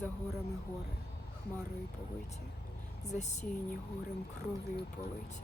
За горами гори, хмарою повиті, засіяні горем кров'ю политі.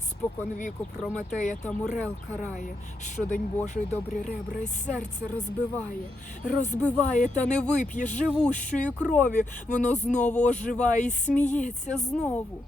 Спокон віку Прометея та Мурел карає, щодень Божий добрі ребра й серце розбиває, розбиває та не вип'є живущої крові, воно знову оживає і сміється знову.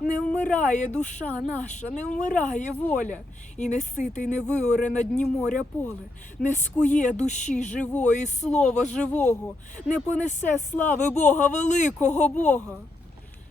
Не вмирає душа наша, не вмирає воля, і не ситий не виоре на дні моря поле, не скує душі живої, слова живого, не понесе слави Бога, великого Бога.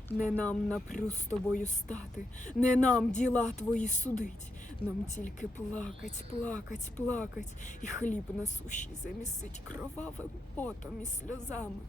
Не нам напрю з тобою стати, не нам діла твої судить. Нам тільки плакать, плакать, плакать, і хліб насущий замісить кровавим потом і сльозами.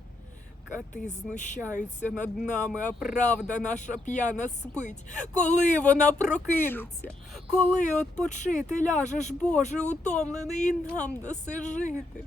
Кати знущаються над нами, а правда наша п'яна спить. Коли вона прокинеться? Коли отпочити ляжеш, Боже, утомлений, і нам даси жити?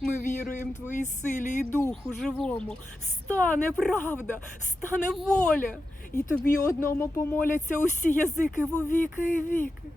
Ми віруємо твоїй силі і духу живому. Стане правда, стане воля, і тобі одному помоляться усі язики во віки і віки.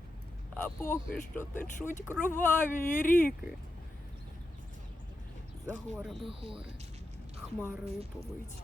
А поки що течуть кроваві ріки. За горами гори, хмарою повиті,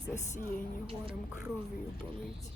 засіяні горем кров'ю политі.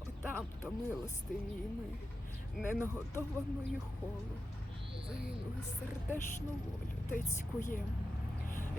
Отам то милостиві ми, ненаготованою холу, загинули сердешну волю та цькуєм.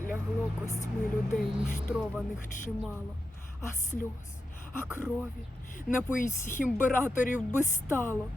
Лягло костьми людей муштрованих чимало, а сльоз, а крові напоїть всіх імператорів би стало.